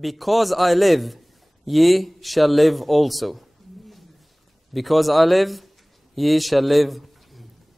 Because I live, ye shall live also. Because I live, ye shall live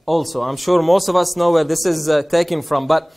also. I'm sure most of us know where this is uh, taken from. But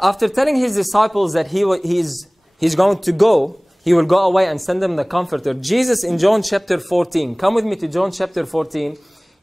after telling his disciples that he he's, he's going to go, he will go away and send them the Comforter. Jesus in John chapter 14, come with me to John chapter 14,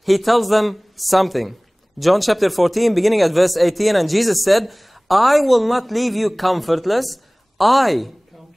he tells them something. John chapter 14, beginning at verse 18, and Jesus said, I will not leave you comfortless, I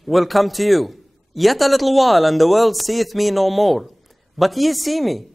will come to you. Yet a little while, and the world seeth me no more. But ye see me.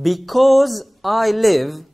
Because I live,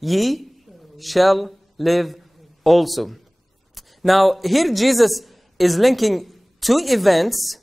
ye shall live also. Now, here Jesus is linking two events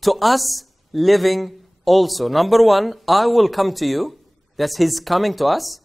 to us living also. Number one, I will come to you. That's His coming to us.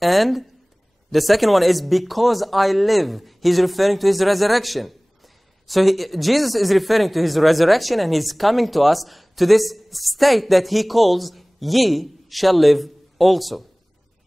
And the second one is because I live. He's referring to His resurrection. So he, Jesus is referring to His resurrection and He's coming to us to this state that He calls, ye shall live also.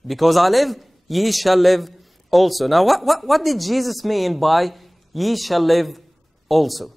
Because I live, ye shall live also. Now, what, what, what did Jesus mean by ye shall live also?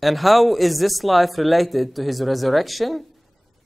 And how is this life related to his resurrection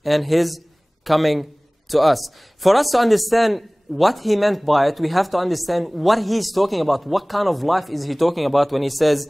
and his coming to us? For us to understand what he meant by it, we have to understand what he's talking about. What kind of life is he talking about when he says,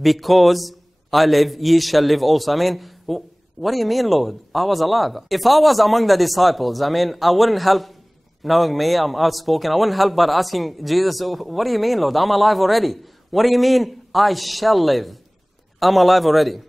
Because I live, ye shall live also? I mean, what do you mean, Lord? I was alive. If I was among the disciples, I mean, I wouldn't help knowing me, I'm outspoken. I wouldn't help but asking Jesus, oh, What do you mean, Lord? I'm alive already. What do you mean, I shall live? I'm alive already.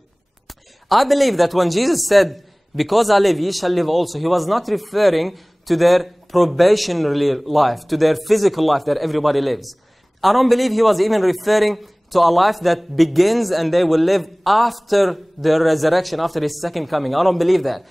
I believe that when Jesus said, Because I live, ye shall live also, he was not referring to their probationary life, to their physical life that everybody lives. I don't believe he was even referring to a life that begins and they will live after the resurrection, after his second coming. I don't believe that.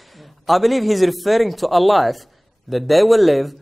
I believe he's referring to a life that they will live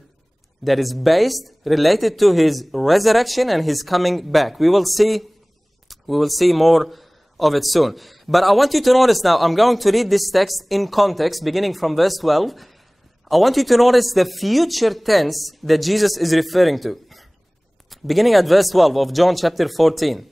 that is based, related to his resurrection and his coming back. We will see, we will see more of it soon. But I want you to notice now, I'm going to read this text in context, beginning from verse 12. I want you to notice the future tense that Jesus is referring to. Beginning at verse 12 of John chapter 14.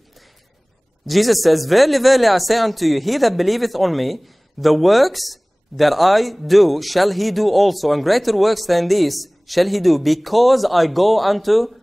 Jesus says, Verily, verily, I say unto you, he that believeth on me, the works that I do shall he do also, and greater works than these shall he do, because I go unto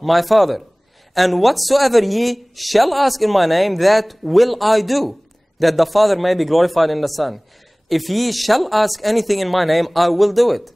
my Father. And whatsoever ye shall ask in my name, that will I do, that the Father may be glorified in the Son. If ye shall ask anything in my name, I will do it.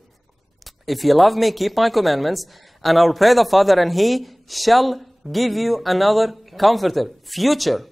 If ye love me, keep my commandments, and I will pray the Father, and he shall give you another comforter, future.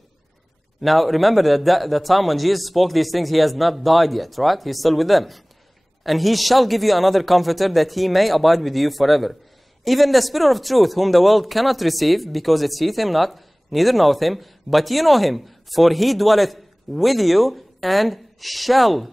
Now remember that the time when Jesus spoke these things, he has not died yet, right? He's still with them. And he shall give you another comforter that he may abide with you forever. Even the Spirit of truth, whom the world cannot receive, because it seeth him not, neither knoweth him, but you know him, for he dwelleth with you and shall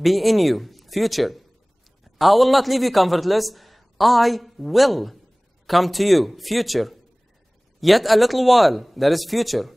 be in you. Future. I will not leave you comfortless. I will come to you. Future. Yet a little while, that is future.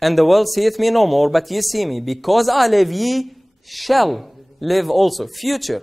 And the world seeth me no more, but ye see me. Because I live, ye shall live also. Future.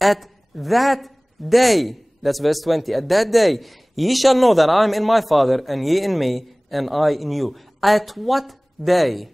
At that day, that's verse 20. At that day, ye shall know that I am in my Father, and ye in me, and I in you. At what day?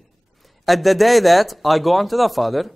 At the day that I go unto the Father,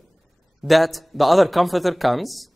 that the other Comforter comes,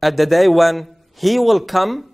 at the day when He will come,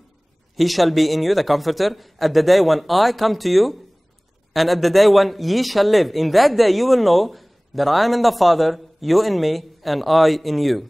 He shall be in you, the Comforter, at the day when I come to you, and at the day when ye shall live. In that day you will know that I am in the Father, you in me, and I in you.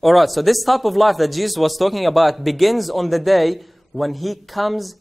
All right, so this type of life that Jesus was talking about begins on the day when He comes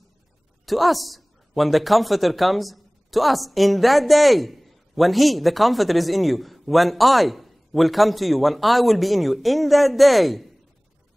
to us, when the Comforter comes to us. In that day, when He, the Comforter, is in you, when I will come to you, when I will be in you, in that day,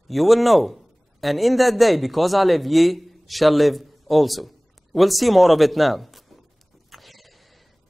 you will know. And in that day, because I live, ye shall live also. We'll see more of it now.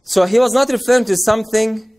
So he was not referring to something,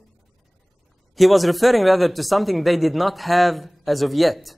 he was referring rather to something they did not have as of yet,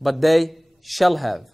but they shall have.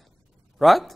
Right?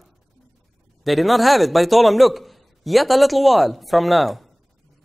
They did not have it, but he told them, Look, yet a little while from now,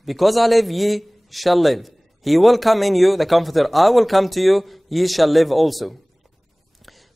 because I live, ye shall live. He will come in you, the Comforter. I will come to you, ye shall live also.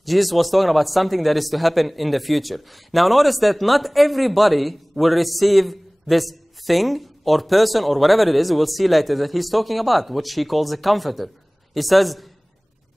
Jesus was talking about something that is to happen in the future. Now notice that not everybody will receive this thing or person or whatever it is, we'll see later that he's talking about, which he calls a comforter. He says,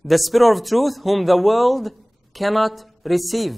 the Spirit of truth, whom the world cannot receive.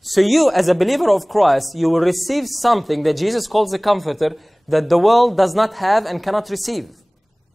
So you, as a believer of Christ, you will receive something that Jesus calls a comforter that the world does not have and cannot receive.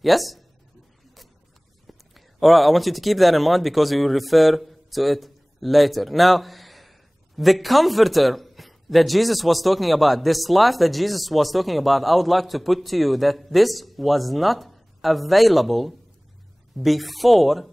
Yes? All right, I want you to keep that in mind because we will refer to it later. Now, the comforter that Jesus was talking about, this life that Jesus was talking about, I would like to put to you that this was not available before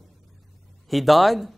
he died,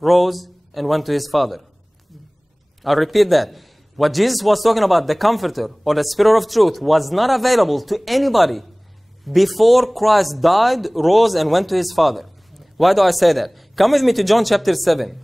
rose, and went to his Father. I'll repeat that. What Jesus was talking about, the Comforter or the Spirit of Truth, was not available to anybody before Christ died, rose, and went to his Father. Why do I say that? Come with me to John chapter 7,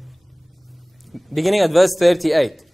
beginning at verse 38.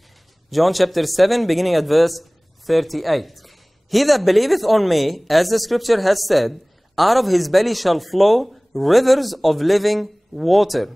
John chapter 7, beginning at verse 38. He that believeth on me, as the scripture has said, out of his belly shall flow rivers of living water.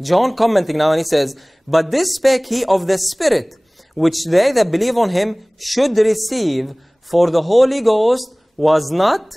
John commenting now and he says, But this spake he of the Spirit, which they that believe on him should receive, for the Holy Ghost was not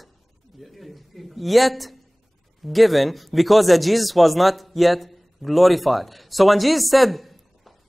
yet given, because that Jesus was not yet glorified. So when Jesus said,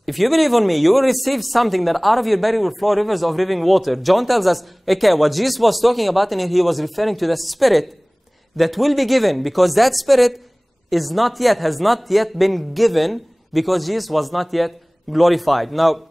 if you believe on me, you will receive something that out of your belly will flow rivers of living water. John tells us, okay, what Jesus was talking about, and he was referring to the Spirit that will be given, because that Spirit is not yet, has not yet been given, because Jesus was not yet glorified. Now,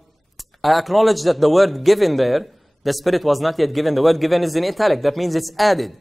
I acknowledge that the word given there, the Spirit was not yet given. The word given is in italic. That means it's added.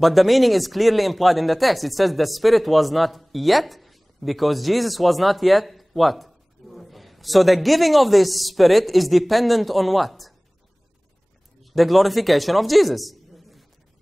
But the meaning is clearly implied in the text. It says the Spirit was not yet, because Jesus was not yet what? So the giving of the Spirit is dependent on what? The glorification of Jesus.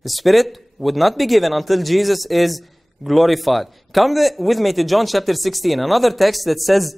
The Spirit would not be given until Jesus is glorified. Come with me to John chapter 16, another text that says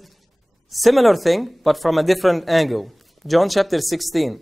similar thing, but from a different angle. John chapter 16.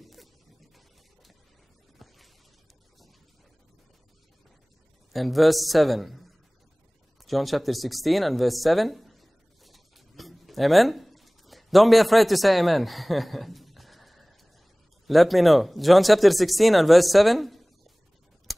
And verse 7. John chapter 16 and verse 7. Amen? Don't be afraid to say amen. Let me know. John chapter 16 and verse 7.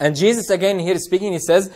And Jesus again here speaking, he says,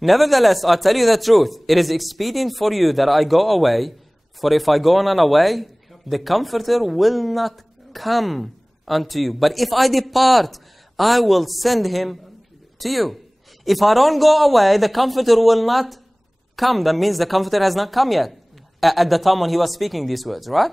Nevertheless, I tell you the truth. It is expedient for you that I go away. For if I go not away, the Comforter will not come unto you. But if I depart, I will send him to you. If I don't go away, the Comforter will not come. That means the Comforter has not come yet at the time when he was speaking these words, right?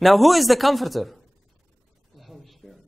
Now, who is the Comforter? The Holy Spirit.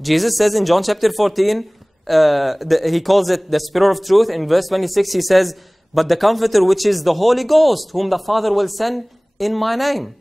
Jesus says in John chapter 14, uh, the, he calls it the Spirit of Truth. In verse 26, he says, But the Comforter, which is the Holy Ghost, whom the Father will send in my name.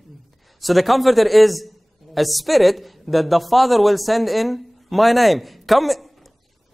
So the Comforter is a Spirit that the Father will send in my name. Come,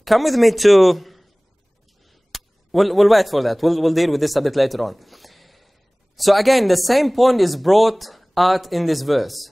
come with me to. We'll, we'll wait for that. We'll, we'll deal with this a bit later on. So again, the same point is brought out in this verse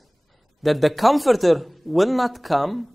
that the Comforter will not come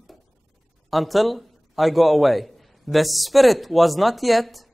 until I go away. The Spirit was not yet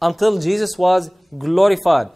until Jesus was glorified.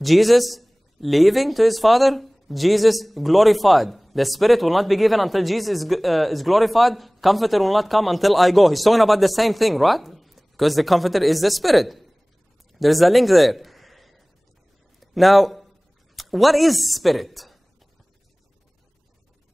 Jesus leaving to his Father, Jesus glorified. The Spirit will not be given until Jesus is, uh, is glorified. Comforter will not come until I go. He's talking about the same thing, right? Because the Comforter is the Spirit. There's a link there. Now, what is Spirit?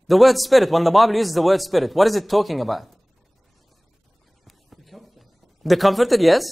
The word Spirit, when the Bible uses the word Spirit, what is it talking about? The Comforter, yes.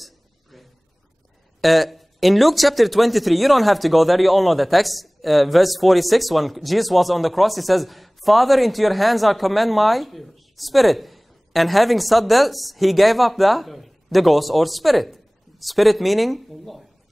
Uh, in Luke chapter 23, you don't have to go there, you all know the text. Uh, verse 46, when Jesus was on the cross, he says, Father, into your hands I commend my spirit. And having said this, he gave up the, the ghost or spirit. Spirit meaning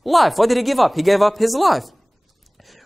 life. What did he give up? He gave up his life.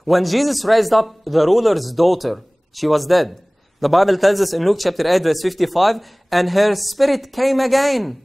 When Jesus raised up the ruler's daughter, she was dead. The Bible tells us in Luke chapter 8, verse 55, and her spirit came again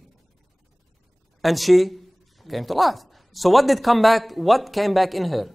and she came to life. So what did come back? What came back in her?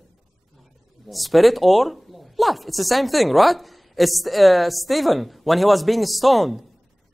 Spirit or life? It's the same thing, right? It's uh, Stephen when he was being stoned.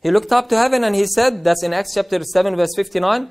He looked up to heaven and he said, that's in Acts chapter 7 verse 59,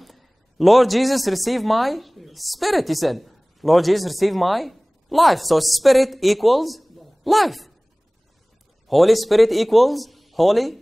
Lord Jesus, receive my spirit. He said, Lord Jesus, receive my life. So spirit equals life. Holy Spirit equals holy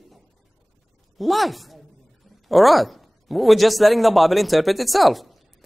life. All right. We're just letting the Bible interpret itself.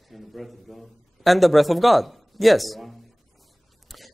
And the breath of God. And the breath of God. Yes.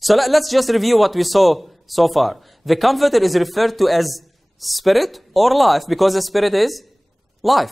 So let, us just review what we saw so far. The Comforter is referred to as spirit or life because the spirit is life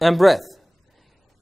and breath.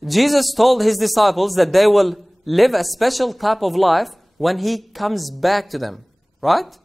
Jesus told his disciples that they will live a special type of life when he comes back to them, right?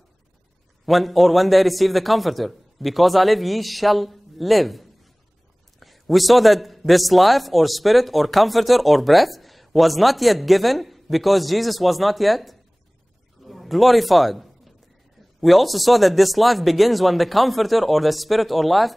When, or when they receive the Comforter. Because I live, ye shall live. We saw that this life or spirit or comforter or breath was not yet given because Jesus was not yet glorified. We also saw that this life begins when the comforter or the spirit or life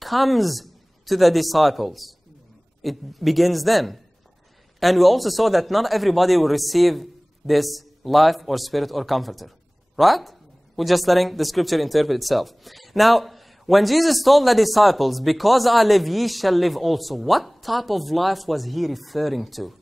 comes to the disciples. It begins then. And we also saw that not everybody will receive this life or spirit or comforter. Right? We're just letting the scripture interpret itself. Now, when Jesus told the disciples, Because I live, ye shall live also, what type of life was he referring to?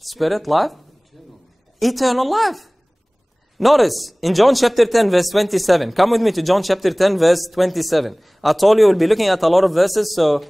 Spirit life? Eternal life. Notice in John chapter 10, verse 27. Come with me to John chapter 10, verse 27. I told you we'll be looking at a lot of verses, so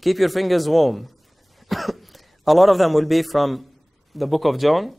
keep your fingers warm. a lot of them will be from the book of John.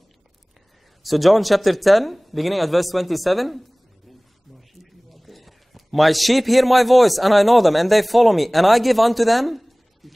So, John chapter 10, beginning at verse 27. My sheep hear my voice, and I know them, and they follow me, and I give unto them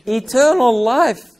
eternal life,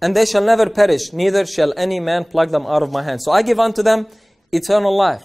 and they shall never perish, neither shall any man pluck them out of my hand. So I give unto them eternal life.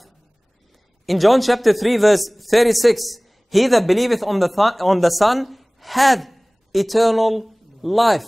In John chapter 3, verse 36, he that believeth on the, th- on the Son hath eternal life.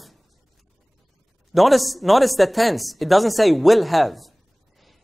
Notice, notice the tense. It doesn't say will have.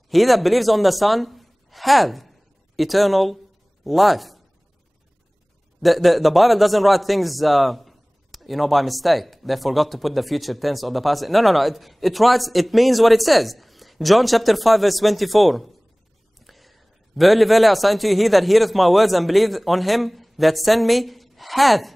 He that believes on the Son hath eternal life. The, the, the Bible doesn't write things, uh, you know, by mistake. They forgot to put the future tense or the past. No, no, no. It, it writes, it means what it says. John chapter 5, verse 24. Verily, verily, I say unto you, he that heareth my words and believeth on him that sent me hath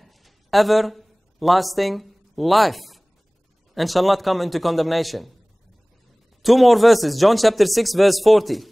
everlasting life and shall not come into condemnation. Two more verses. John chapter 6, verse 40.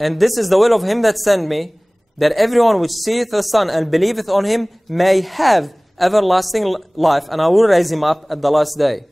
And this is the will of him that sent me, that everyone which seeth the Son and believeth on him may have everlasting life, and I will raise him up at the last day.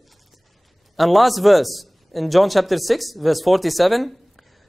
And last verse in John chapter 6, verse 47.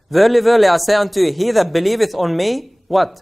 Verily, verily, I say unto you, he that believeth on me, what?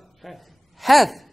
Hath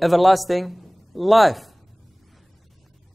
everlasting life.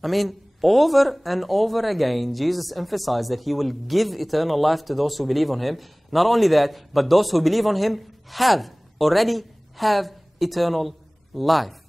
I mean, over and over again, Jesus emphasized that he will give eternal life to those who believe on him. Not only that, but those who believe on him have, already have eternal life.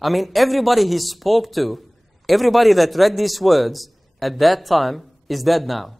I mean, everybody he spoke to, everybody that read these words at that time is dead now.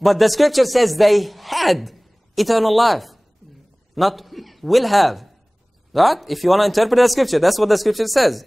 But the scripture says they had eternal life, not will have. Right? If you want to interpret the scripture, that's what the scripture says.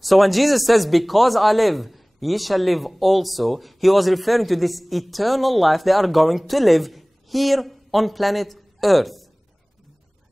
So when Jesus says, Because I live, ye shall live also, he was referring to this eternal life they are going to live here on planet Earth.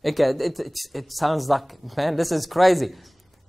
Okay, it, it, it sounds like, man, this is crazy.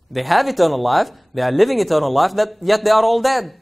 They have eternal life, they are living eternal life, that, yet they are all dead.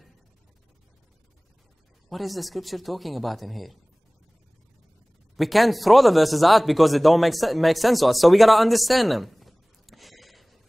What is the scripture talking about in here? We can't throw the verses out because they don't make, make sense to us. So we got to understand them.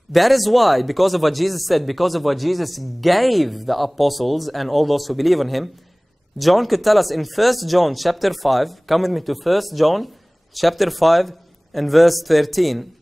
That is why, because of what Jesus said, because of what Jesus gave the apostles and all those who believe in him, John could tell us in 1 John chapter 5, come with me to 1 John chapter 5 and verse 13.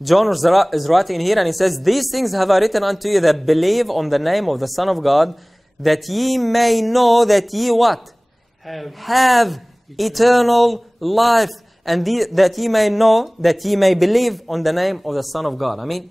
John is writing here and he says, These things have I written unto you that believe on the name of the Son of God, that ye may know that ye what? Have, Have eternal life. And the, that ye may know, that ye may believe on the name of the Son of God. I mean,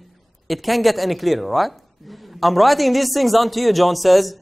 it can't get any clearer, right? I'm writing these things unto you, John says,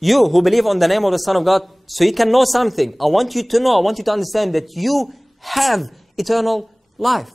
you who believe on the name of the Son of God, so you can know something. I want you to know, I want you to understand that you have eternal life.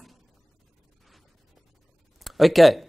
Okay.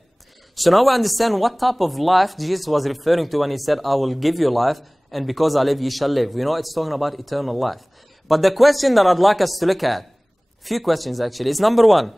So now we understand what type of life Jesus was referring to when he said, I will give you life, and because I live, you shall live. We know it's talking about eternal life. But the question that I'd like us to look at, few questions actually, is number one,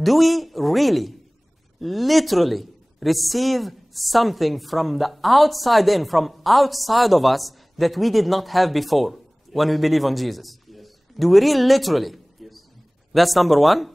do we really, literally, receive something from the outside in, from outside of us, that we did not have before when we believe on Jesus? Yes. Do we really literally? That's number one.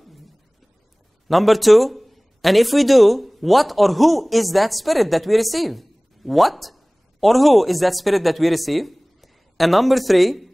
Number two, and if we do, what or who is that spirit that we receive? What or who is that spirit that we receive? And number three,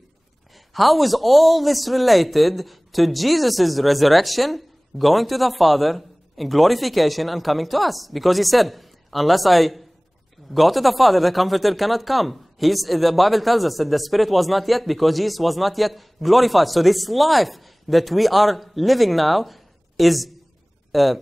how is all this related to Jesus' resurrection, going to the Father in glorification and coming to us? Because he said, unless I go to the Father, the Comforter cannot come. He's, the Bible tells us that the Spirit was not yet because Jesus was not yet glorified. So this life that we are living now is uh,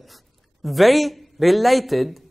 very related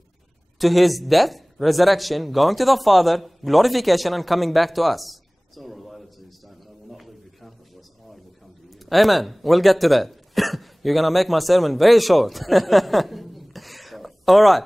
to His death, resurrection, going to the Father, glorification, and coming back to us. It's all related to his statement, I will not leave you comfortless, I will come to you. Amen. We'll get to that. You're going to make my sermon very short. All right.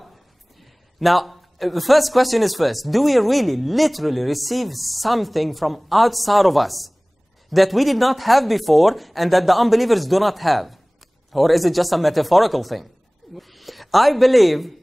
Now, the first question is first Do we really, literally receive something from outside of us that we did not have before and that the unbelievers do not have? Or is it just a metaphorical thing? I believe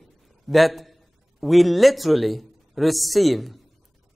that we literally receive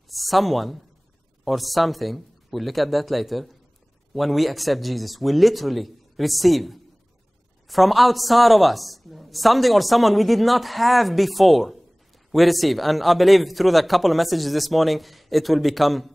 someone or something, we'll look at that later, when we accept Jesus. We literally receive from outside of us something or someone we did not have before. We receive. And I believe through the couple of messages this morning, it will become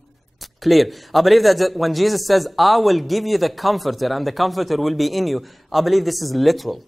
clear. I believe that when Jesus says, I will give you the comforter and the comforter will be in you, I believe this is literal.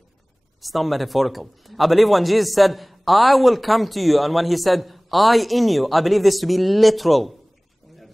It's not metaphorical. I believe when Jesus said, I will come to you, and when he said, I in you, I believe this to be literal,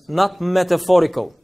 not metaphorical.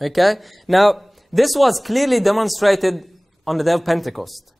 Okay? Now, this was clearly demonstrated on the day of Pentecost.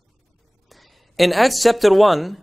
In Acts chapter 1,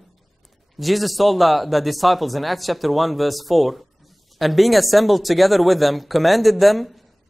Jesus told the, the disciples in Acts chapter 1, verse 4, and being assembled together with them, commanded them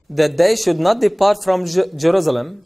that they should not depart from Jer- Jerusalem,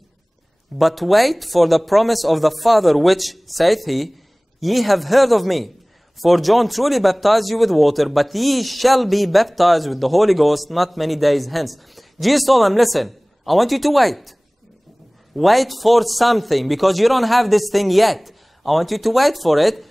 but wait for the promise of the Father, which, saith he, Ye have heard of me. For John truly baptized you with water, but ye shall be baptized with the Holy Ghost not many days hence. Jesus told them, Listen, I want you to wait. Wait for something, because you don't have this thing yet. I want you to wait for it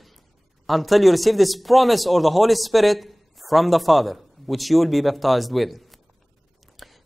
until you receive this promise or the Holy Spirit from the Father, which you will be baptized with.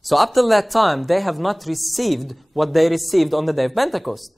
So up till that time, they have not received what they received on the day of Pentecost.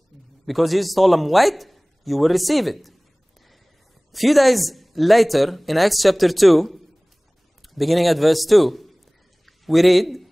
Because Jesus told them, wait, you will receive it. A few days later, in Acts chapter 2, beginning at verse 2, we read,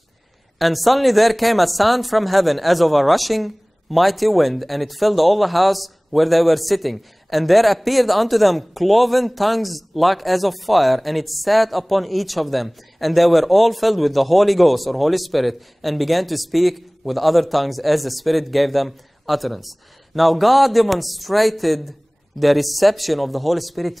And suddenly there came a sound from heaven as of a rushing mighty wind, and it filled all the house where they were sitting. And there appeared unto them cloven tongues like as of fire, and it sat upon each of them. And they were all filled with the Holy Ghost or Holy Spirit, and began to speak with other tongues as the Spirit gave them utterance. Now, God demonstrated the reception of the Holy Spirit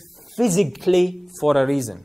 physically for a reason.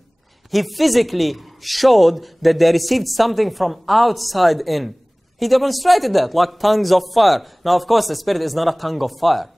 He physically showed that they received something from outside in. He demonstrated that, like tongues of fire. Now, of course, the Spirit is not a tongue of fire.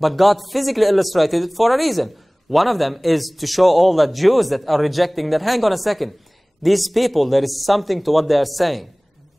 But God physically illustrated it for a reason. One of them is to show all the Jews that are rejecting that, hang on a second. These people, there is something to what they are saying.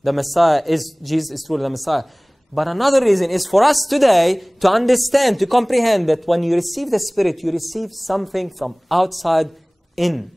The Messiah is, Jesus is truly the Messiah. But another reason is for us today to understand, to comprehend that when you receive the Spirit, you receive something from outside in.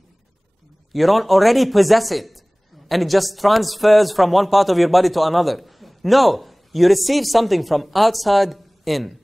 You don't already possess it. And it just transfers from one part of your body to another. No, you receive something from outside in.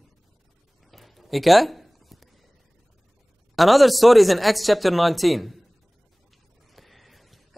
Okay? Another story is in Acts chapter 19.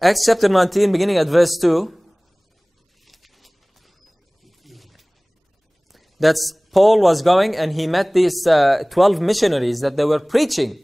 Acts chapter 19, beginning at verse 2. That's Paul was going and he met these uh, 12 missionaries that they were preaching.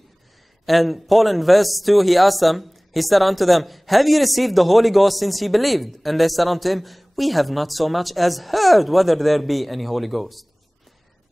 And Paul in verse 2, he asked them, he said unto them, Have you received the Holy Ghost since ye believed? And they said unto him, We have not so much as heard whether there be any Holy Ghost.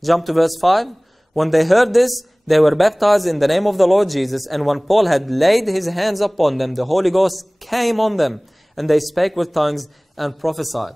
Jump to verse 5. When they heard this, they were baptized in the name of the Lord Jesus. And when Paul had laid his hands upon them, the Holy Ghost came on them, and they spake with tongues and prophesied.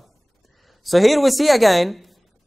So here we see again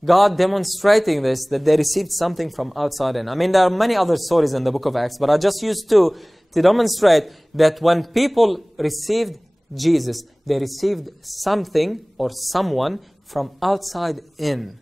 God demonstrating this, that they received something from outside in. I mean, there are many other stories in the book of Acts, but I just used two to demonstrate that when people received Jesus, they received something or someone from outside in.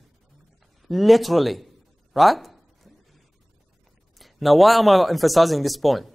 Literally. Right? Now, why am I emphasizing this point?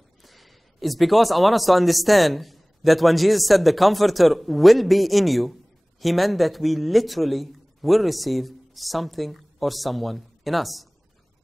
It's because I want us to understand that when Jesus said the Comforter will be in you, He meant that we literally will receive something or someone in us.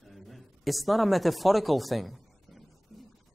Amen. It's not a metaphorical thing.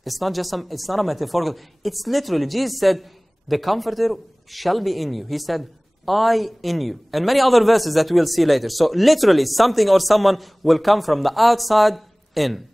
It's not just some, it's not a metaphorical. It's literally, Jesus said, the comforter shall be in you. He said, I in you. And many other verses that we'll see later. So literally, something or someone will come from the outside in.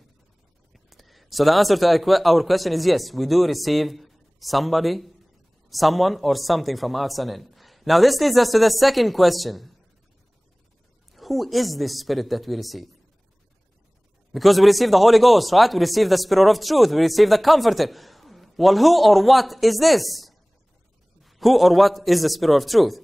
So the answer to our question is yes, we do receive somebody, someone or something from outside in. Now this leads us to the second question. Who is this spirit that we receive? Because we receive the Holy Ghost, right? We receive the Spirit of truth. We receive the Comforter. Well, who or what is this? Who or what is the Spirit of truth?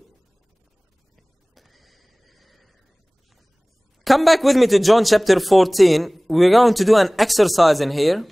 Come back with me to John chapter 14. We're going to do an exercise in here.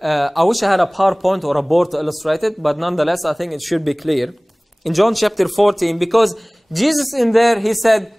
Uh, I wish I had a PowerPoint or a board to illustrate it, but nonetheless, I think it should be clear. In John chapter 14, because Jesus in there, he said,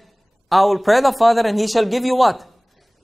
I will pray the Father and he shall give you what?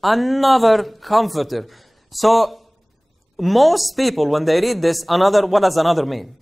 Another comforter. So, most people, when they read this, another, what does another mean?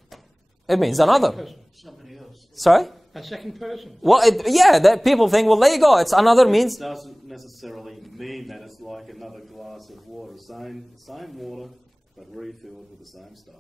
It means another. somebody else. Sorry? A second person. Well, it, yeah, that people think, well, there you go. It's another means. It doesn't necessarily mean that it's like another glass of water. Same, same water, but refilled with the same stuff.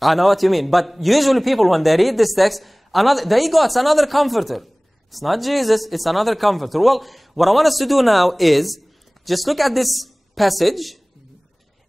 I know what you mean. But usually people, when they read this text, another, there you go, it's another comforter. It's not Jesus, it's another comforter. Well, what I want us to do now is just look at this passage,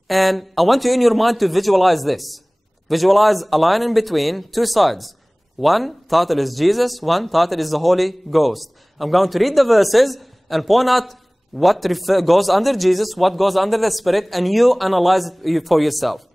and I want you in your mind to visualize this. Visualize a line in between two sides. One title is Jesus, one title is the Holy Ghost. I'm going to read the verses and point out what goes under Jesus, what goes under the Spirit, and you analyze it for yourself.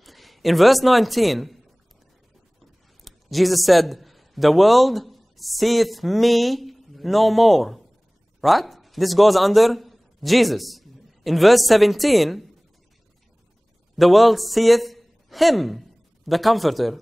In verse 19, Jesus said, The world seeth me no more. Right? This goes under Jesus. In verse 17, the world seeth him, the Comforter,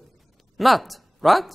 not. Right?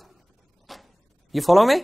You follow me?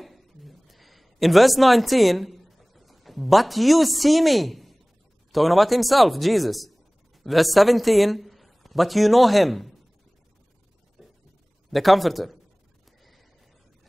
In verse 19, but you see me. Talking about himself, Jesus. Verse 17, but you know him, the Comforter.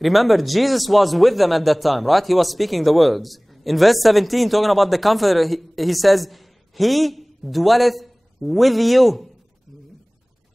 Remember, Jesus was with them at that time, right? He was speaking the words. In verse 17, talking about the Comforter, he, he says, He dwelleth with you.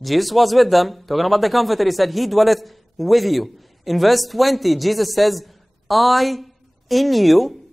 Jesus was with them. Talking about the Comforter, he said, He dwelleth with you. In verse 20, Jesus says, I in you.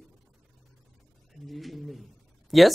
And you in me. Yes,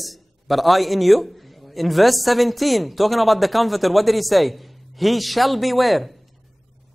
but I in you. In verse 17, talking about the Comforter, what did he say? He shall be where?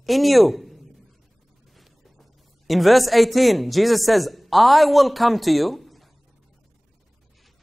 In you. In verse 18, Jesus says, I will come to you.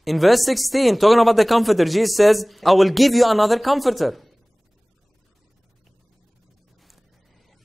In verse 16, talking about the Comforter, Jesus says, I will give you another Comforter.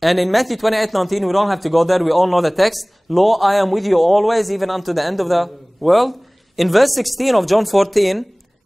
And in Matthew 28 19, we don't have to go there, we all know the text. Lo, I am with you always, even unto the end of the world. In verse 16 of John 14,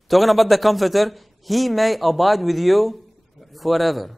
talking about the Comforter, He may abide with you forever.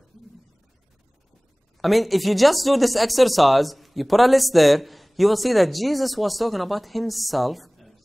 I mean, if you just do this exercise, you put a list there, you will see that Jesus was talking about Himself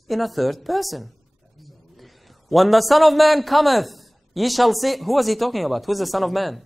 in a third person. When the Son of Man cometh, ye shall see. Who was He talking about? Who's the Son of Man?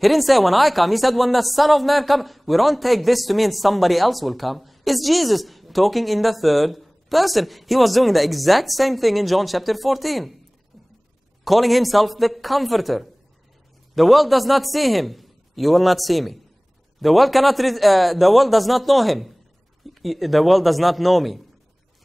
He didn't say when I come. He said when the Son of Man come. We don't take this to mean somebody else will come. It's Jesus talking in the third person. He was doing the exact same thing in John chapter 14. Calling himself the Comforter. The world does not see him. You will not see me. The world cannot. Uh, the world does not know him. The world does not know me.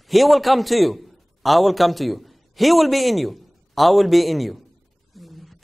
He will come to you. I will come to you. He will be in you. I will be in you.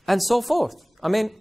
And so forth. I mean,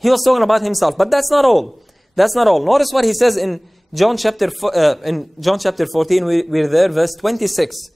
he was talking about himself, but that's not all. That's not all. Notice what he says in John chapter uh, in John chapter 14. We, we're there, verse 26.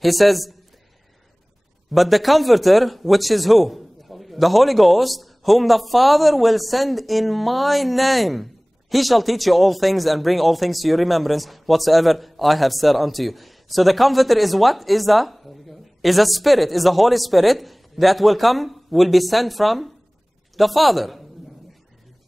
He says, "But the Comforter, which is who? The Holy Ghost, whom the Father will send in my name, he shall teach you all things and bring all things to your remembrance whatsoever I have said unto you." So the Comforter is what? Is the is a spirit, is the Holy Spirit that will come, will be sent from the Father.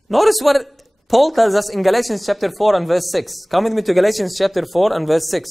Notice what Paul tells us in Galatians chapter 4 and verse 6. Come with me to Galatians chapter 4 and verse 6.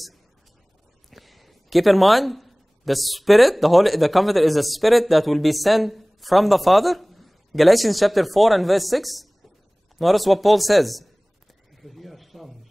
Keep in mind, the Spirit, the Holy, the Comforter is a Spirit that will be sent from the Father. Galatians chapter 4 and verse 6. Notice what Paul says.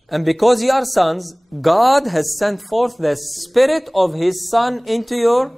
And because you are sons, God has sent forth the Spirit of His Son into your.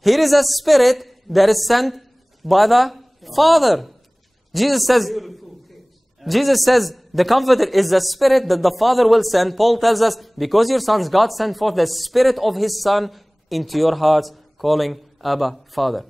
Here is a Spirit that is sent by the Father. Jesus says, Jesus says, the Comforter is the Spirit that the Father will send. Paul tells us, because your sons, God sent forth the Spirit of His Son into your hearts, calling Abba, Father.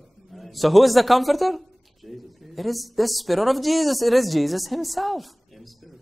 So who is the Comforter? Jesus It is the Spirit of Jesus. It is Jesus Himself in spirit.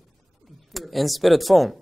in spirit form.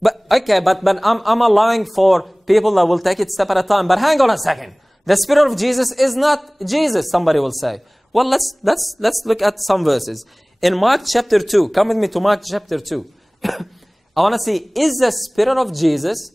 But okay, but but I'm I'm allowing for people that will take it step at a time. But hang on a second. The Spirit of Jesus is not Jesus, somebody will say. Well, let's let's let's look at some verses. In Mark chapter 2, come with me to Mark chapter 2. I want to see is the Spirit of Jesus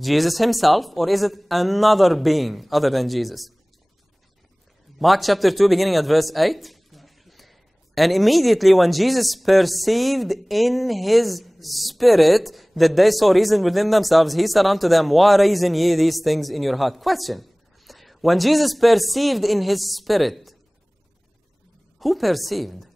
Jesus himself or is it another being other than Jesus? Mark chapter 2 beginning at verse 8. And immediately when Jesus perceived in his spirit that they saw reason within themselves, he said unto them, Why reason ye these things in your heart? Question. When Jesus perceived in his spirit, who perceived?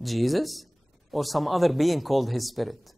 Jesus or some other being called his spirit?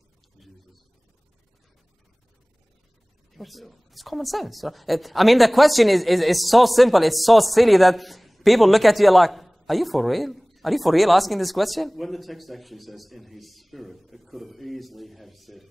It's common sense. It- I mean, the question is, is, is so simple, it's so silly that people look at you like, Are you for real? Are you for real asking this question? When the text actually says in his spirit, it could have easily have said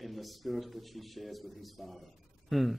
in the spirit which he shares with his father. Hmm.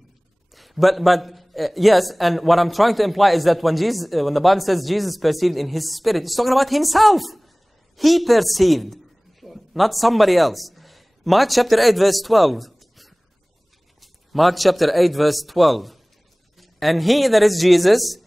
But, but uh, yes, and what I'm trying to imply is that when, Jesus, uh, when the Bible says Jesus perceived in his spirit, it's talking about himself. He perceived, not somebody else. Mark chapter 8, verse 12. Mark chapter 8, verse 12. And he, that is Jesus,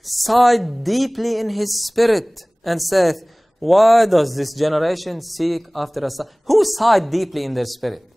sighed deeply in his spirit and saith, Why does this generation seek after a son? Who sighed deeply in their spirit?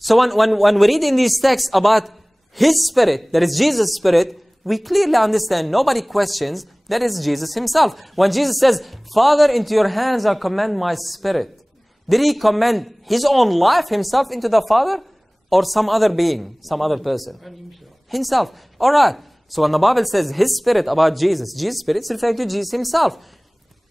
So when, when, when we read in these texts about His Spirit, that is Jesus' Spirit, we clearly understand, nobody questions, that is Jesus Himself. When Jesus says, Father, into your hands I commend my Spirit, did He commend His own life Himself into the Father? Or some other being, some other person? Himself. Himself. All right. So when the Bible says His Spirit about Jesus, Jesus' Spirit is referring to Jesus Himself.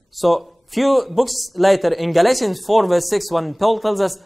So few books later, in Galatians 4 verse 6, when Paul tells us,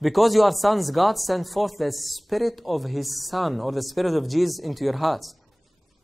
because you are sons, God sent forth the Spirit of His Son, or the Spirit of Jesus into your hearts.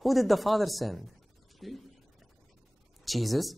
Who did the Father send? Jesus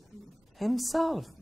Himself.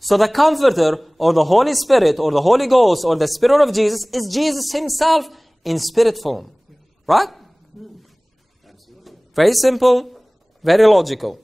So the Comforter, or the Holy Spirit, or the Holy Ghost, or the Spirit of Jesus is Jesus Himself in spirit form. Right? Very simple, very logical.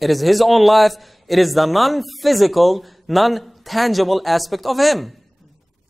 It is His own life, it is the non physical, non tangible aspect of Him.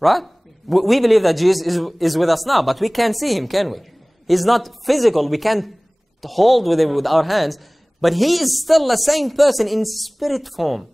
Right? We believe that Jesus is, is with us now, but we can't see Him, can we? He's not physical, we can't hold with Him with our hands, but He is still the same person in spirit form.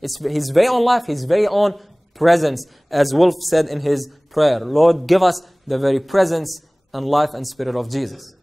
It's His very own life, His very own presence, as Wolf said in his prayer Lord, give us the very presence and life and spirit of Jesus.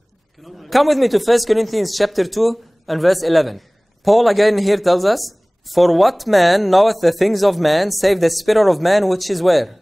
Come with me to 1 Corinthians chapter 2 and verse 11. Paul again here tells us, For what man knoweth the things of man, save the spirit of man which is where?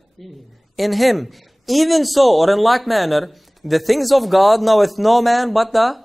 In him. Even so, or in like manner, the things of God knoweth no man but the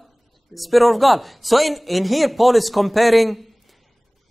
Spirit of God. So in, in here, Paul is comparing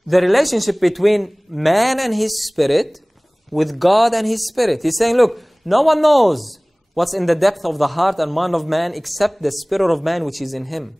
the relationship between man and his spirit with God and his spirit. He's saying, look, no one knows what's in the depth of the heart and mind of man except the spirit of man which is in him.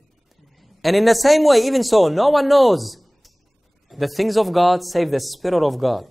And in the same way, even so, no one knows the things of God save the spirit of God.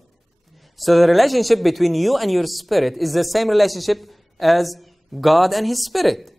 So the relationship between you and your spirit is the same relationship as God and his spirit.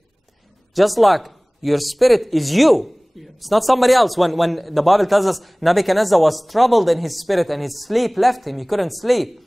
Just like your spirit is you. It's not somebody else. When, when the Bible tells us Nebuchadnezzar was troubled in his spirit and his sleep left him, he couldn't sleep.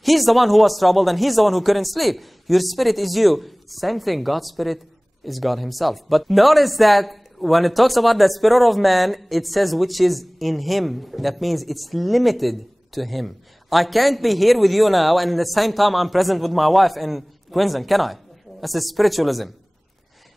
He's the one who was troubled and he's the one who couldn't sleep. Your spirit is you. Same thing, God's spirit is God himself. But notice that when it talks about the spirit of man, it says which is in him. That means it's limited to him. I can't be here with you now and at the same time I'm present with my wife in Queensland, can I? That's a spiritualism.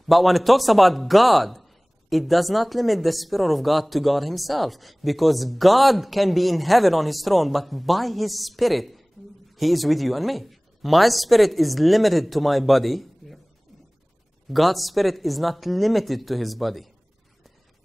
But when it talks about God, it does not limit the Spirit of God to God Himself. Because God can be in heaven on His throne, but by His Spirit, He is with you and me. My spirit is limited to my body. God's spirit is not limited to His body.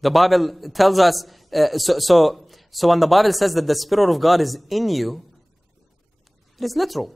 The Bible tells us, uh, so, so, So when the Bible says that the Spirit of God is in you, it is literal.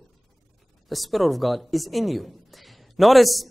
The Spirit of God is in you. Notice,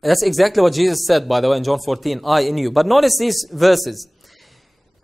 that's exactly what Jesus said, by the way, in John 14, I in you. But notice these verses.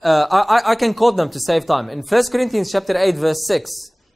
Uh, I, I can quote them to save time. In 1 Corinthians chapter 8, verse 6,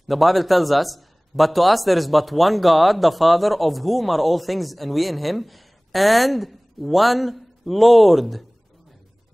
the Bible tells us, But to us there is but one God, the Father, of whom are all things, and we in him, and one Lord,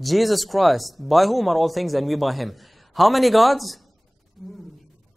Jesus Christ, by whom are all things, and we by him. How many gods?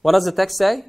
What does the text say?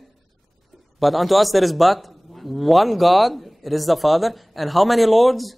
But unto us there is but one God, it is the Father. And how many lords?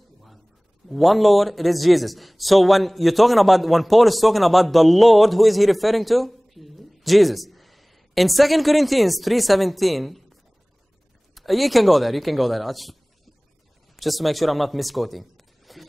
One Lord, it is Jesus. So when you're talking about, when Paul is talking about the Lord, who is he referring to? Jesus. In 2 Corinthians 3.17, uh, you can go there, you can go there. Just to make sure I'm not misquoting.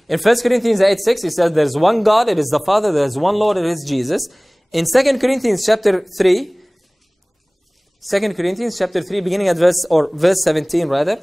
In 1 Corinthians 8 6, he says, There's one God, it is the Father, there's one Lord, it is Jesus. In 2 Corinthians chapter 3, 2 Corinthians chapter 3, beginning at verse or verse 17 rather.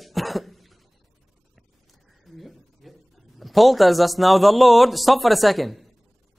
Paul tells us now the Lord, stop for a second.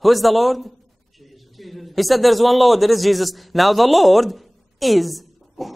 Who is the Lord? Jesus. He said there's one Lord, there is Jesus. Now the Lord is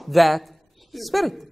that Spirit.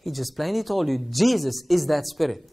He just plainly told you Jesus is that Spirit.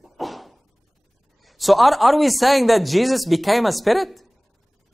So are, are we saying that Jesus became a Spirit?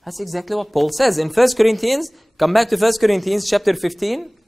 That's exactly what Paul says. In 1 Corinthians, come back to 1 Corinthians chapter 15.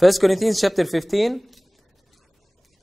1 Corinthians chapter 15,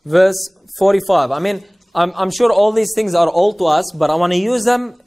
verse 45. I mean, I'm, I'm sure all these things are old to us, but I want to use them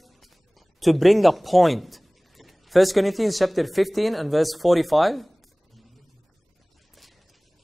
to bring a point. 1 Corinthians chapter 15 and verse 45.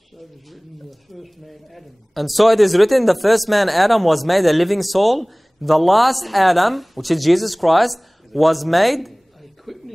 So it was written the first man, Adam. And so it is written, the first man, Adam, was made a living soul. The last Adam, which is Jesus Christ, was made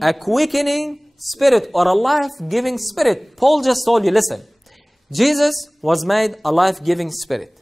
A quickening. Spirit or a life-giving spirit. Paul just told you, listen, Jesus was made a life-giving spirit.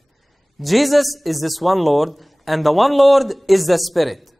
Jesus is this one Lord, and the one Lord is the Spirit.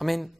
I mean,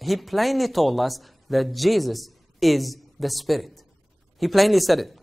he plainly told us that Jesus is the Spirit. He plainly said it.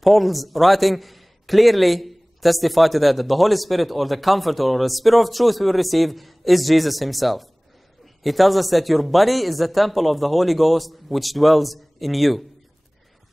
Paul's writing clearly testified to that, that the Holy Spirit or the Comforter or the Spirit of truth we receive is Jesus himself. He tells us that your body is the temple of the Holy Ghost which dwells in you.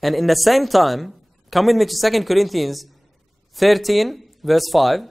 And in the same time, come with me to 2 Corinthians 13, verse 5.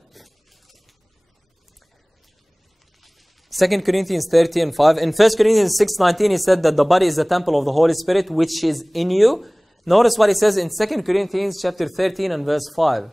2 Corinthians 13, 5. In 1 Corinthians 6, 19, he said that the body is the temple of the Holy Spirit which is in you. Notice what he says in 2 Corinthians chapter 13 and verse 5.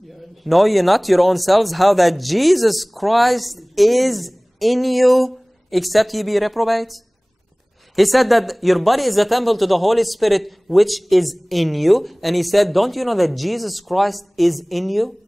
Yeah, and Know ye not your own selves how that Jesus Christ is in you, except ye be reprobates? He said that your body is a temple to the Holy Spirit which is in you. And he said, Don't you know that Jesus Christ is in you?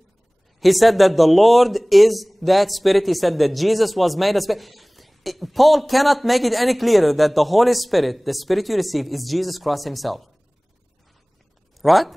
He said that the Lord is that Spirit. He said that Jesus was made a Spirit. Paul cannot make it any clearer that the Holy Spirit, the Spirit you receive, is Jesus Christ Himself. Right?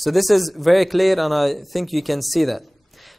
So this is very clear, and I think you can see that.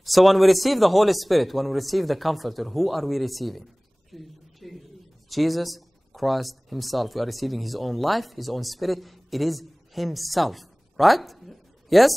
So when we receive the Holy Spirit, when we receive the Comforter, who are we receiving? Jesus, Jesus. Christ Himself. We are receiving His own life, His own Spirit. It is Himself. Right? Yes?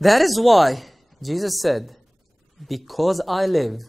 That is why Jesus said, Because I live,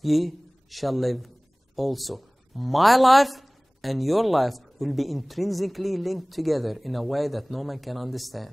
ye shall live also. My life and your life will be intrinsically linked together in a way that no man can understand.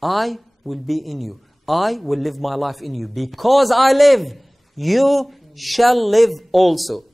I will be in you. I will live my life in you. Because I live, you shall live also.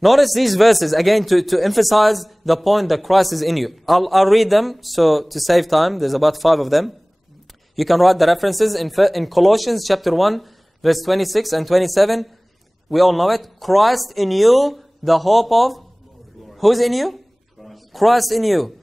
Notice these verses again to, to emphasize the point that Christ is in you. I'll, I'll read them so to save time. There's about five of them. You can write the references in, in Colossians chapter 1, verse 26 and 27. We all know it. Christ in you, the hope of. Who's in you? Christ in you.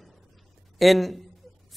In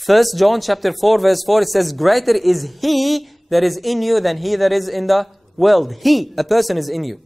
First John chapter 4, verse 4, it says, Greater is he that is in you than he that is in the world. He, a person, is in you.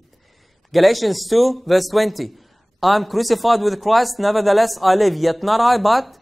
Galatians 2, verse 20. I am crucified with Christ, nevertheless I live, yet not I, but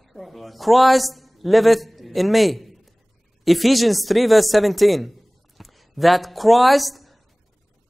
Christ liveth in me. Ephesians 3, verse 17. That Christ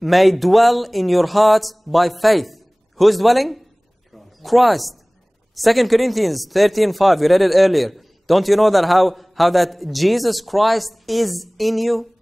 may dwell in your hearts by faith. Who is dwelling? Christ. 2 Corinthians 13, 5. We read it earlier. Don't you know that how, how that Jesus Christ is in you?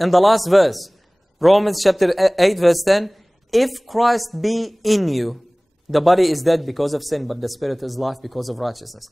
in the last verse, Romans chapter 8, verse 10, if Christ be in you, the body is dead because of sin, but the spirit is life because of righteousness.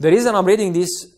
The reason I'm reading these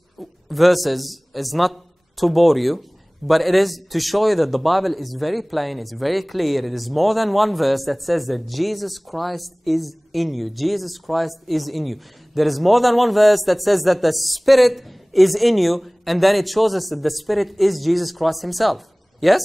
verses is not to bore you, but it is to show you that the Bible is very plain, it's very clear. It is more than one verse that says that Jesus Christ is in you. Jesus Christ is in you. There is more than one verse that says that the Spirit is in you, and then it shows us that the Spirit is Jesus Christ Himself. Yes?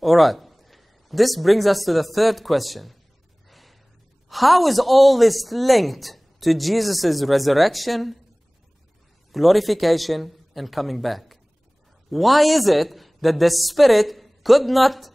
All right. This brings us to the third question. How is all this linked to Jesus' resurrection, glorification, and coming back? Why is it that the Spirit could not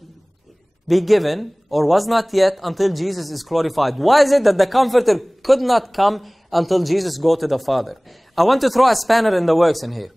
be given or was not yet until Jesus is glorified? Why is it that the Comforter could not come until Jesus go to the Father? I want to throw a spanner in the works in here.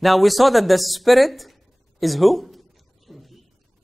Now we saw that the Spirit is who?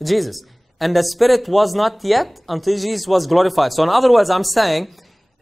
Jesus. And the Spirit was not yet until Jesus was glorified. So in other words, I'm saying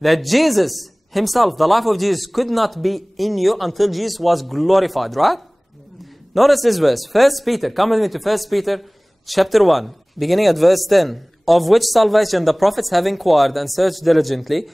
that Jesus himself, the life of Jesus, could not be in you until Jesus was glorified, right? Notice this verse. First Peter, come with me to First Peter chapter 1, beginning at verse 10. Of which salvation the prophets have inquired and searched diligently,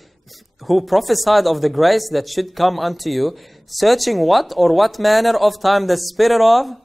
who prophesied of the grace that should come unto you, searching what or what manner of time the Spirit of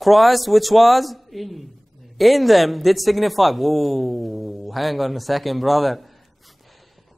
Christ, which was In in them did signify. Whoa, hang on a second, brother.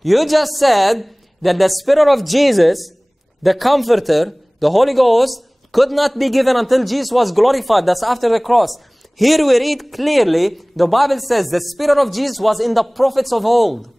You just said that the Spirit of Jesus, the Comforter, the Holy Ghost, could not be given until Jesus was glorified. That's after the cross. Here we read clearly, the Bible says the Spirit of Jesus was in the prophets of old.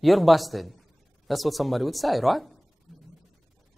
You're busted. That's what somebody would say, right?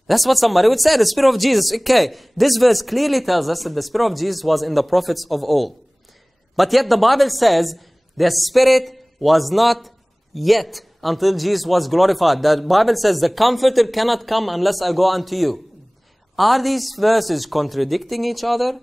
That's what somebody would say, the Spirit of Jesus. Okay, this verse clearly tells us that the Spirit of Jesus was in the prophets of old. But yet the Bible says the Spirit was not yet until Jesus was glorified. The Bible says the Comforter cannot come unless I go unto you. Are these verses contradicting each other?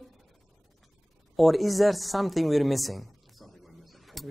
Or is there something we're missing?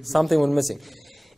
Something we're missing.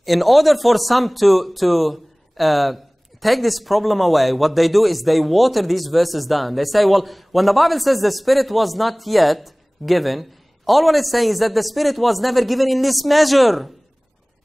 In order for some to, to uh, take this problem away, what they do is they water these verses down. They say, well, when the Bible says the Spirit was not yet given, all what it's saying is that the Spirit was never given in this measure.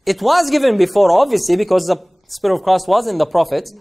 It was given before, obviously, because the Spirit of Christ was in the prophets,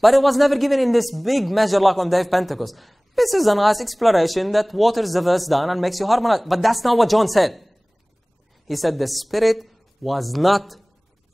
but it was never given in this big measure like on the day of Pentecost. This is a nice exploration that waters the verse down and makes you harmonize. But that's not what John said. He said the Spirit was not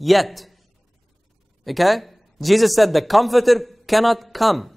yet. Okay? Jesus said the Comforter cannot come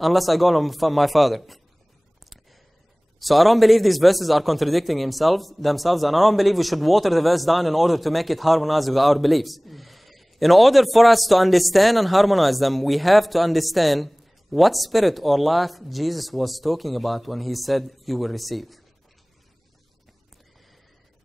unless I go to my Father. So I don't believe these verses are contradicting themselves, themselves, and I don't believe we should water the verse down in order to make it harmonize with our beliefs. In order for us to understand and harmonize them, we have to understand what spirit or life Jesus was talking about when he said, You will receive.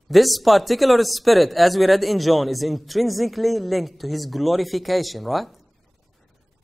This particular spirit, as we read in John, is intrinsically linked to his glorification, right?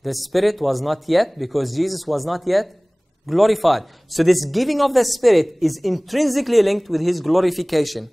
The spirit was not yet, because Jesus was not yet glorified. So this giving of the spirit is intrinsically linked with his glorification.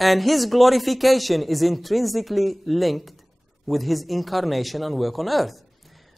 And his glorification is intrinsically linked with his incarnation and work on earth.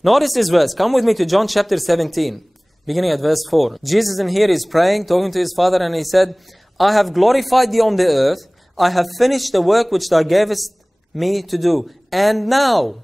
Notice this verse. Come with me to John chapter 17, beginning at verse 4. Jesus in here is praying, talking to his Father, and he said, I have glorified thee on the earth. I have finished the work which thou gavest me to do. And now,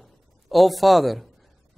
O Father,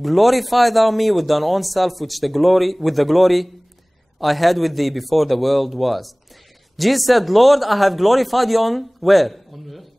glorify thou me with thine own self, which the glory, with the glory I had with thee before the world was. Jesus said, Lord, I have glorified you on where? on earth.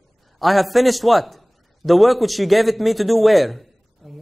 I have finished what? The work which you gave it me to do where?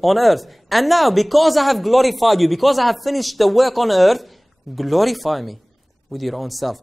On earth. And now, because I have glorified you, because I have finished the work on earth, glorify me with your own self.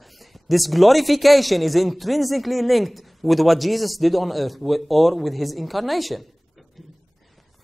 This glorification is intrinsically linked with what Jesus did on earth or with his incarnation.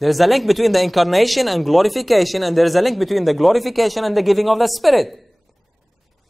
There is a link between the incarnation and glorification, and there is a link between the glorification and the giving of the Spirit.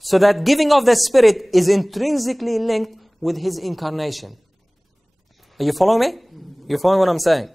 So that giving of the Spirit is intrinsically linked with his incarnation. Are you following me? You following what I'm saying?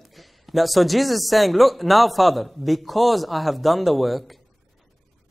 Now, so Jesus is saying, Look, now, Father, because I have done the work,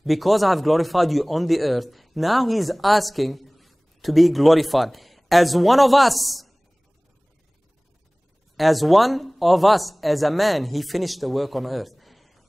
because I have glorified you on the earth, now He's asking to be glorified. As one of us, as one of us, as a man, He finished the work on earth.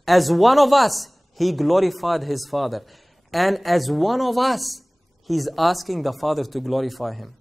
As one of us, He glorified His Father. And as one of us, he's asking the Father to glorify him.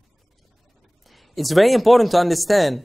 It's very important to understand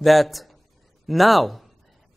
that now,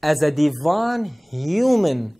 as a divine human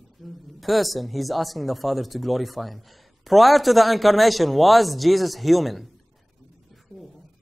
person, he's asking the Father to glorify him. Prior to the incarnation, was Jesus human?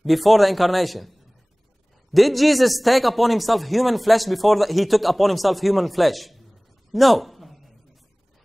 Before the incarnation. Did Jesus take upon himself human flesh before the, he took upon himself human flesh? No.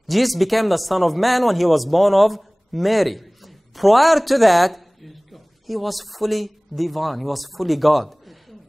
Jesus became the Son of Man when he was born of Mary. Prior to that, he was fully divine, he was fully God.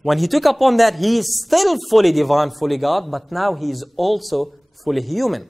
When he took upon that, he is still fully divine, fully God, but now he is also fully human.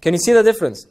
Can you see the difference?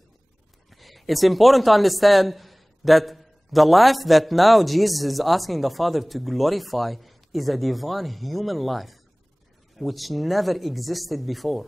It's important to understand that the life that now Jesus is asking the Father to glorify is a divine human life which never existed before.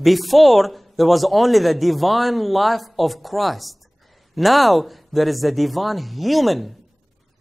Before, there was only the divine life of Christ. Now, there is the divine human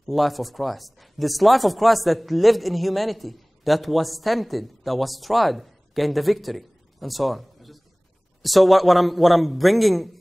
life of Christ. This life of Christ that lived in humanity, that was tempted, that was tried, gained the victory, and so on. So, what, what, I'm, what I'm bringing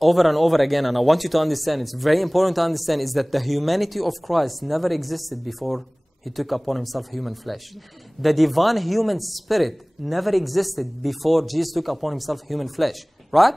over and over again, and I want you to understand, it's very important to understand, is that the humanity of Christ never existed before he took upon himself human flesh. The divine human spirit never existed before Jesus took upon himself human flesh. Right?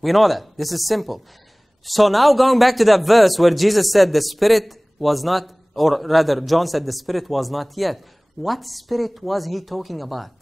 We know that. This is simple. So now going back to that verse where Jesus said the spirit was not, or rather John said the spirit was not yet. What spirit was he talking about?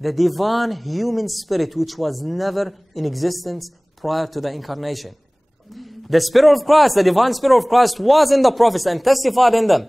The divine human spirit which was never in existence prior to the incarnation. The Spirit of Christ, the divine Spirit of Christ was in the prophets and testified in them.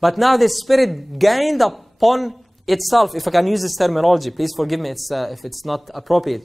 But now the Spirit gained upon itself, if I can use this terminology, please forgive me it's, uh, if it's not appropriate,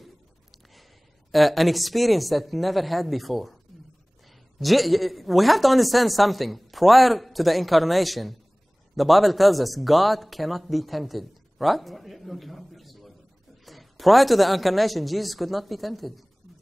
uh, an experience that never had before. We have to understand something. Prior to the incarnation, the Bible tells us God cannot be tempted, right? Prior to the incarnation, Jesus could not be tempted.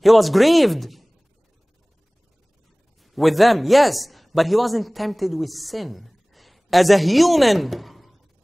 He was grieved with them, yes, but he wasn't tempted with sin. As a human,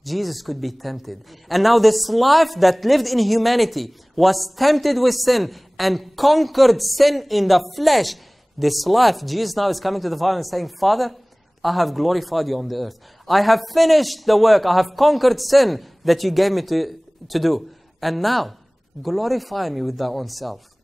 Jesus could be tempted. And now, this life that lived in humanity was tempted with sin and conquered sin in the flesh. This life, Jesus now is coming to the Father and saying, Father, I have glorified you on the earth. I have finished the work. I have conquered sin that you gave me to, to do. And now, glorify me with thy own self.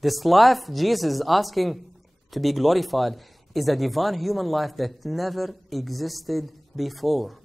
This life Jesus is asking to be glorified is a divine human life that never existed before.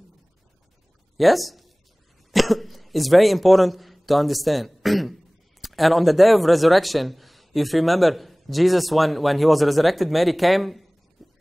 Yes? it's very important to understand. and on the day of resurrection, if you remember, Jesus, when, when he was resurrected, Mary came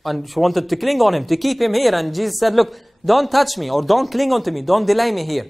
and she wanted to cling on him, to keep him here. And Jesus said, Look, don't touch me or don't cling on to me, don't delay me here.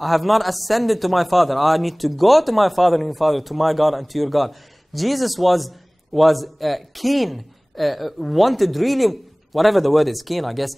I have not ascended to my Father. I need to go to my Father and your Father, to my God and to your God. Jesus was, was uh, keen, uh, wanted really, whatever the word is, keen, I guess,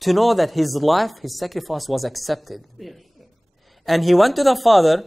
to know that his life, his sacrifice was accepted. And he went to the Father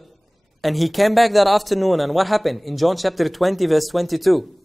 and he came back that afternoon. And what happened? In John chapter 20, verse 22.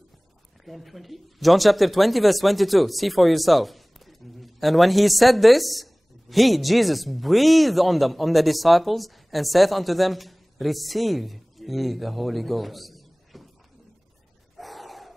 John 20. John chapter 20, verse 22. See for yourself. And when he said this, he, Jesus, breathed on them, on the disciples, and saith unto them, Receive ye the Holy Ghost.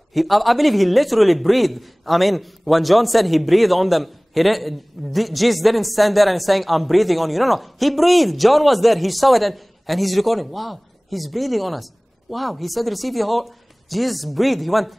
He, I, I believe he literally breathed. I mean, when John said he breathed on them, he didn't, Jesus didn't stand there and saying, I'm breathing on you. No, no. He breathed. John was there. He saw it and, and he's recording. Wow, he's breathing on us. Wow, he said, Receive the whole. Jesus breathed. He went,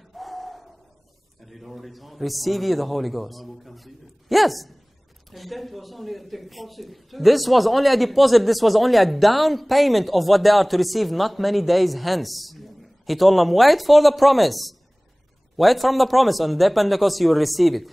And he'd already told Receive ye the Holy Ghost. I will come to you. Yes, was. This was only a deposit, this was only a down payment of what they are to receive not many days hence. He told them, wait for the promise. Wait from the promise. On the day of Pentecost, you will receive it.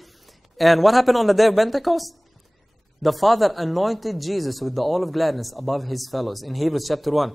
And what happened on the day of Pentecost? The Father anointed Jesus with the oil of gladness above his fellows in Hebrews chapter 1.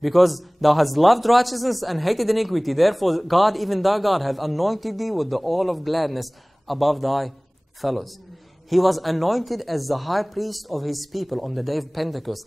Because thou hast loved righteousness and hated iniquity, therefore God, even thy God, have anointed thee with the oil of gladness above thy fellows. He was anointed as the high priest of his people on the day of Pentecost.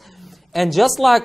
And just like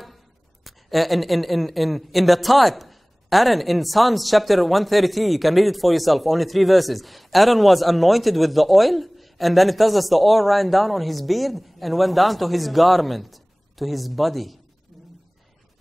uh, in, in, in, in, in the type, Aaron in Psalms chapter 133, you can read it for yourself, only three verses. Aaron was anointed with the oil, and then it tells us the oil ran down on his beard and went down to his garment, to his body.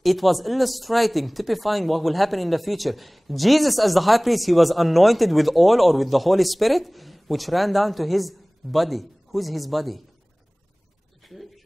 it was illustrating, typifying what will happen in the future. Jesus, as the high priest, he was anointed with oil or with the Holy Spirit, which ran down to his body. Who's his body?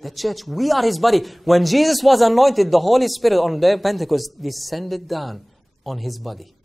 The church. We are his body. When Jesus was anointed, the Holy Spirit on their Pentecost descended down on his body,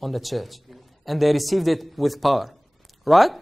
on the church. And they received it with power. Right?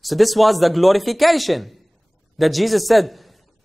So this was the glorification that Jesus said.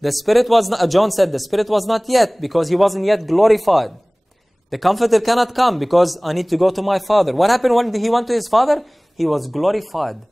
The Spirit was not, uh, John said, the Spirit was not yet because he wasn't yet glorified. The Comforter cannot come because I need to go to my Father. What happened when he went to his Father? He was glorified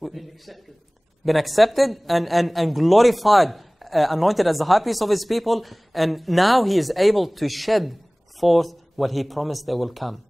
Been accepted. been accepted and, and, and glorified, uh, anointed as the high priest of his people, and now he is able to shed forth what he promised that will come,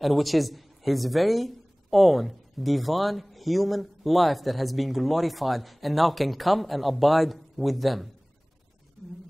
and which is his very own divine human life that has been glorified and now can come and abide with them.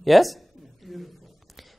Yes?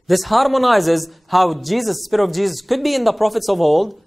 This harmonizes how Jesus, Spirit of Jesus, could be in the prophets of old,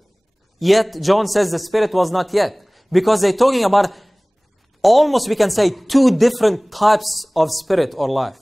yet John says the Spirit was not yet. Because they're talking about almost, we can say, two different types of spirit or life.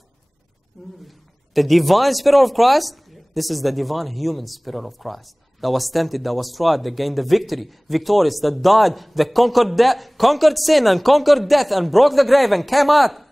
The divine Spirit of Christ, this is the divine human Spirit of Christ. That was tempted, that was tried, that gained the victory, victorious, that died, that conquered death, conquered sin and conquered death and broke the grave and came out.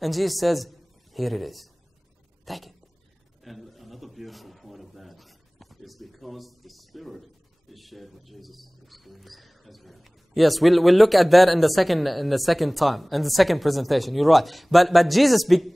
And Jesus says, Here it is. Take it. And another beautiful point of that is because the Spirit is shared with Jesus' experience as well. Yes, we'll, we'll look at that in the second in the second time, in the second presentation. You're right. But but Jesus, be,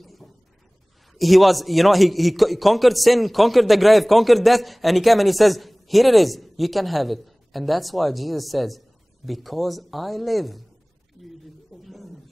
he was, you know, he, he co- conquered sin, conquered the grave, conquered death, and he came and he says, Here it is, you can have it. And that's why Jesus says, Because I live,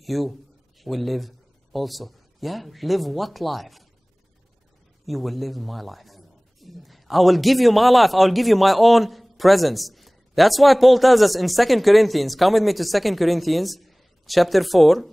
you will live also. Yeah? Live what life? You will live my life. I will give you my life. I will give you my own presence. That's why Paul tells us in 2 Corinthians, come with me to 2 Corinthians chapter 4.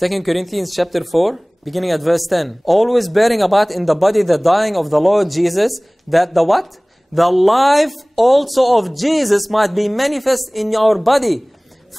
2 Corinthians chapter 4, beginning at verse 10. Always bearing about in the body the dying of the Lord Jesus, that the what? The life also of Jesus might be manifest in our body.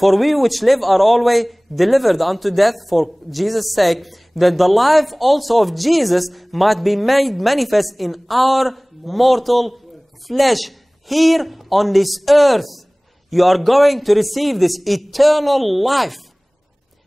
For we which live are always delivered unto death for Jesus' sake, that the life also of Jesus might be made manifest in our mortal flesh here on this earth. You are going to receive this eternal life,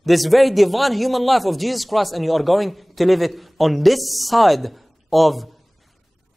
this very divine human life of Jesus Christ, and you are going to live it on this side of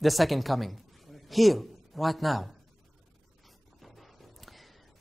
the second coming. Here, right now.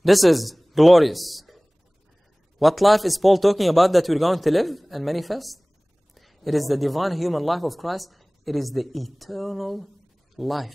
This is glorious. What life is Paul talking about that we're going to live and manifest? It is the divine human life of Christ. It is the eternal life.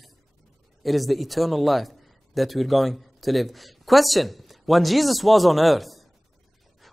It is the eternal life that we're going to live. Question When Jesus was on earth,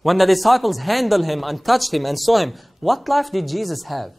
when the disciples handled him and touched him and saw him, what life did Jesus have?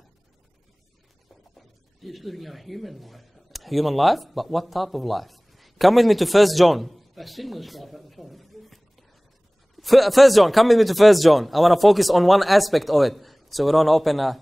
He's living a human life, Human life, but what type of life? Come with me to First John. a sinless life at the time. First John, come with me to First John. I want to focus on one aspect of it, so we don't open a,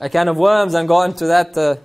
a can of worms and go into that. Uh,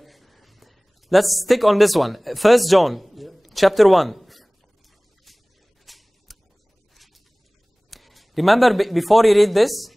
let's stick on this one. First John, chapter one. Remember, b- before you read this,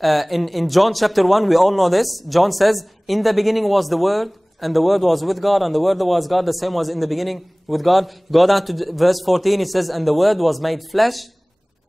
uh, in in John chapter one, we all know this. John says, "In the beginning was the Word." And the Word was with God, and the Word was God. The same was in the beginning with God. Go down to verse 14. It says, And the Word was made flesh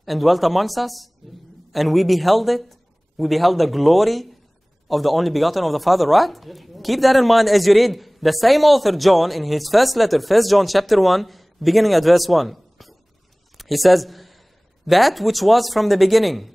and dwelt amongst us, and we beheld it. We beheld the glory of the only begotten of the Father, right? Keep that in mind as you read the same author, John, in his first letter, 1 John chapter 1, beginning at verse 1. He says, That which was from the beginning,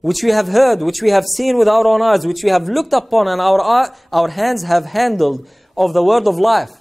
which we have heard, which we have seen with our own eyes, which we have looked upon, and our, our hands have handled of the word of life.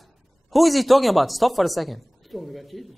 Who is he talking about? Stop for a second. He's talking about Jesus.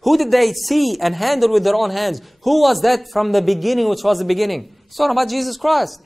Who did they see and handle with their own hands? Who was that from the beginning, which was the beginning? He's talking about Jesus Christ.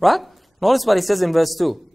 Right? Notice what he says in verse 2.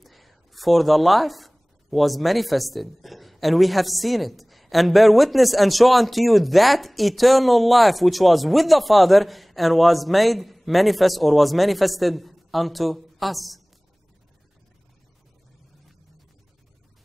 For the life was manifested, and we have seen it, and bear witness and show unto you that eternal life which was with the Father and was made manifest or was manifested unto us.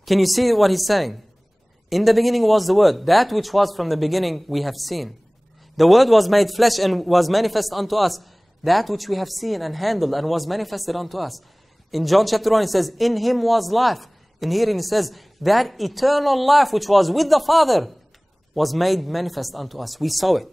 Can you see what he's saying? In the beginning was the Word. That which was from the beginning we have seen. The Word was made flesh and was manifest unto us. That which we have seen and handled and was manifested unto us. In John chapter 1, it says, In him was life. In here it says, That eternal life which was with the Father was made manifest unto us. We saw it.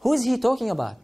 Who is he talking about?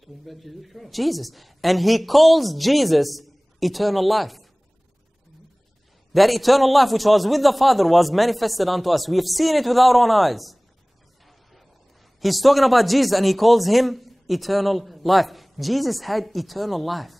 Talking about Jesus Christ. Jesus. And he calls Jesus eternal life. That eternal life which was with the Father was manifested unto us. We have seen it with our own eyes. He's talking about Jesus and he calls him eternal life. Jesus had eternal life.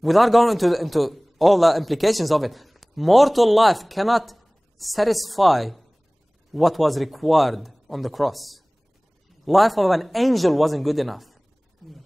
Without going into, into all the implications of it, mortal life cannot satisfy what was required on the cross. Life of an angel wasn't good enough.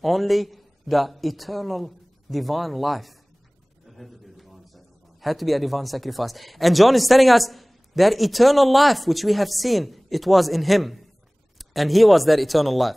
Only the eternal divine life had to had to be a divine sacrifice. And John is telling us that eternal life which we have seen, it was in him. And he was that eternal life.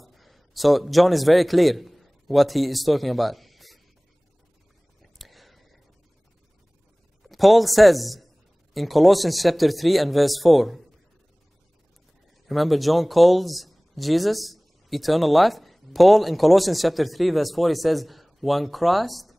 So John is very clear what he is talking about. Paul says in Colossians chapter 3 and verse 4. Remember, John calls Jesus eternal life. Paul in Colossians chapter 3, verse 4, he says, One Christ,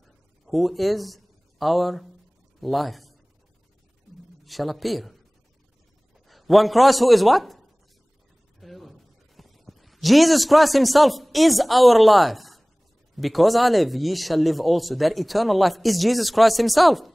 who is our life, shall appear. One Christ, who is what? Jesus Christ Himself is our life. Because I live, ye shall live also. That eternal life is Jesus Christ Himself.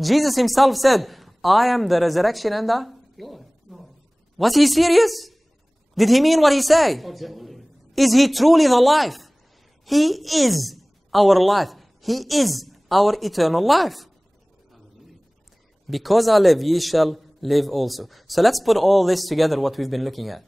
Jesus Himself said, I am the resurrection and the. Lord. Was He serious? Did He mean what He said? Is He truly the life? He is our life. He is our eternal life. Because I live, ye shall live also. So let's put all this together, what we've been looking at.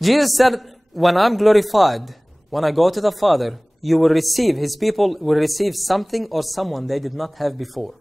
Jesus said, When I'm glorified, when I go to the Father, you will receive, His people will receive something or someone they did not have before.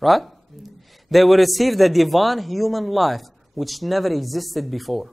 Right? They will receive the divine human life which never existed before.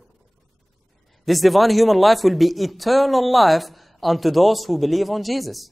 This divine human life will be eternal life unto those who believe on Jesus.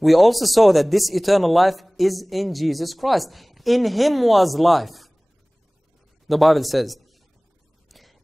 We also saw that this eternal life is in Jesus Christ. In Him was life, the Bible says.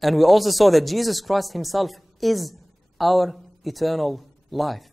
And we also saw that Jesus Christ Himself is our eternal life.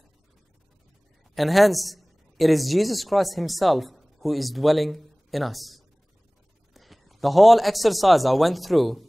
And hence, it is Jesus Christ Himself who is dwelling in us. The whole exercise I went through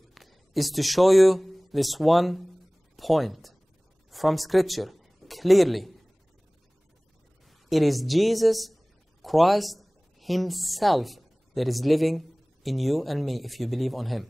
is to show you this one point from Scripture clearly. It is Jesus Christ Himself that is living in you and me if you believe on Him.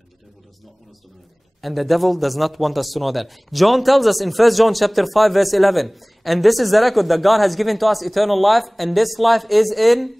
And the devil does not want us to know that. And the devil does not want us to know that. John tells us in 1 John chapter 5 verse 11, and this is the record that God has given to us eternal life, and this life is in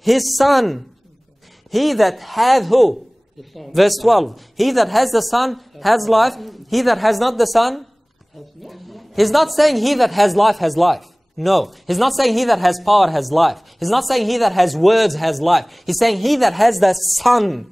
His Son. He that hath who? Verse 12. He that has the Son has life. He that has not the Son, He's not saying he that has life has life. No. He's not saying he that has power has life. He's not saying he that has words has life. He's saying he that has the Son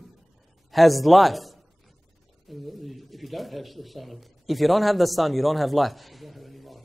has life. And the- the- if you don't have the Son If you don't have the Son, you don't have life. don't have life.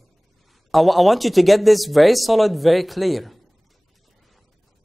I wa- I want you to get this very solid, very clear.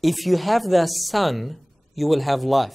If you have the Son, you will have life.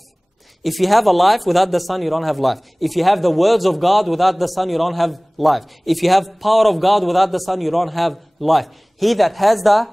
If you have a life without the Son, you don't have life. If you have the words of God without the Son, you don't have life. If you have power of God without the Son, you don't have life. He that has the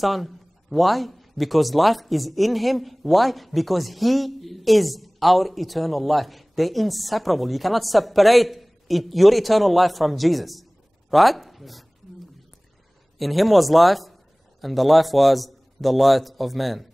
Son. Why? Because life is in Him. Why? Because He is our eternal life. They're inseparable. You cannot separate it, your eternal life from Jesus. Right? In him was life, and the life was the light of man.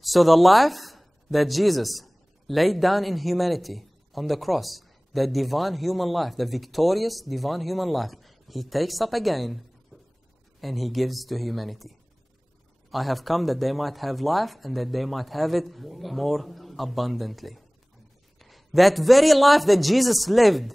So the life that Jesus laid down in humanity on the cross, the divine human life, the victorious divine human life, he takes up again and he gives to humanity. I have come that they might have life and that they might have it more abundantly. That very life that Jesus lived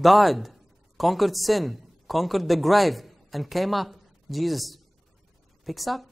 died, conquered sin, conquered the grave, and came up, Jesus picks up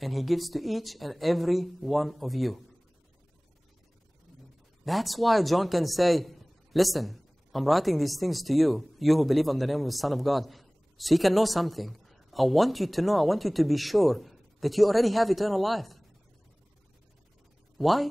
and he gives to each and every one of you. That's why John can say, Listen, I'm writing these things to you, you who believe on the name of the Son of God, so you can know something. I want you to know, I want you to be sure that you already have eternal life. Why?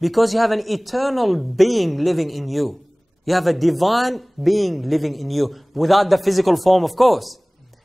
Because you have an eternal being living in you. You have a divine being living in you without the physical form, of course.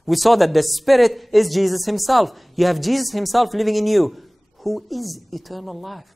We saw that the Spirit is Jesus Himself. You have Jesus Himself living in you, who is eternal life.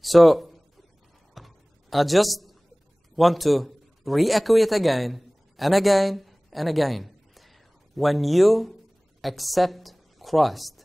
So, I just want to re echo it again and again and again. When you accept Christ,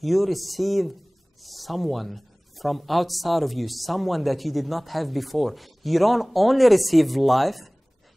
you receive someone from outside of you, someone that you did not have before. You don't only receive life,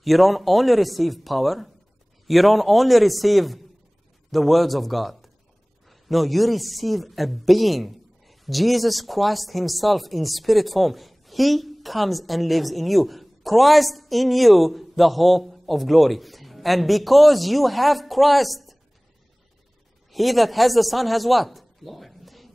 you don't only receive power, you don't only receive the words of God. No, you receive a being, Jesus Christ Himself in spirit form. He comes and lives in you. Christ in you, the hope of glory. And because you have Christ, he that has the Son has what? Life.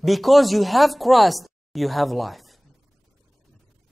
Because you have Christ, you have life.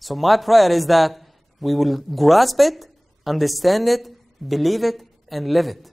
So my prayer is that we will grasp it, understand it, believe it, and live it.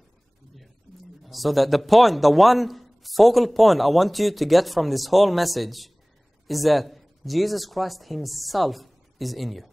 So that the point, the one focal point I want you to get from this whole message is that Jesus Christ Himself is in you.